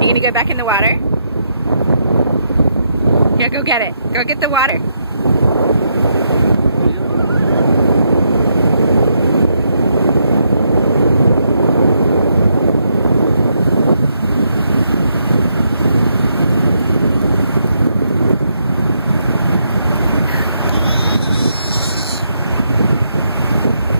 You gonna go back in the water? Yeah, go get it. Go get the water.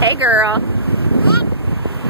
Hey girl.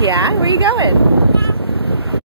Yeah, where you going?